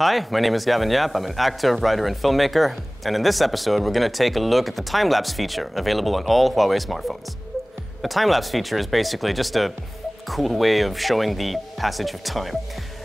Hi, my name is Gavin Yap. I'm an actor, writer, and filmmaker. And in this episode, we're going to take a look at the time-lapse feature available on all Huawei smartphones. The time-lapse feature is basically just a cool way of showing the passage of time.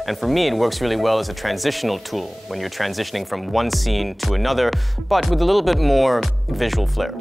And for me, it works really well as a transitional tool when you're transitioning from one scene to another, but with a little bit more visual flair.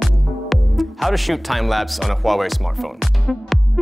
How to shoot time-lapse on a Huawei smartphone.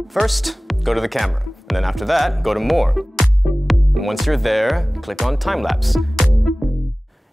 First, go to the camera. And then after that, go to More. Once you're there, click on time-lapse.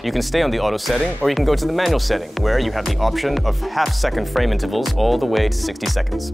You can stay on the auto setting, or you can go to the manual setting, where you have the option of half-second frame intervals all the way to 60 seconds.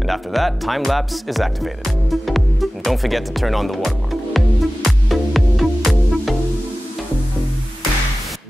And after that, time-lapse is activated. And don't forget to turn on the watermark.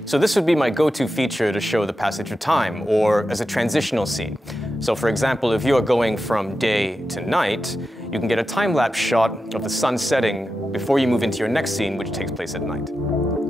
So this would be my go-to feature to show the passage of time, or as a transitional scene. So for example, if you are going from day to night, you can get a time-lapse shot of the sun setting before you move into your next scene, which takes place at night.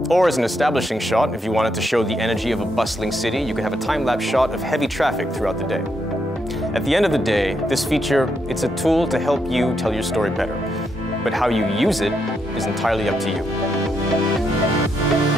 Or as an establishing shot, if you wanted to show the energy of a bustling city, you could have a time-lapse shot of heavy traffic throughout the day. At the end of the day, this feature, it's a tool to help you tell your story better. But how you use it is entirely up to you.